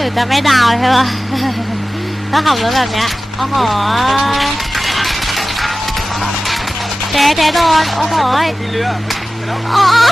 หนูจะไม่ดาวใช่ปะถ้าขับรถแบบเนี้ยโอ้โหเจ๊เจ๊โดน โอ้โห มีเรือ โอ้ยโอ้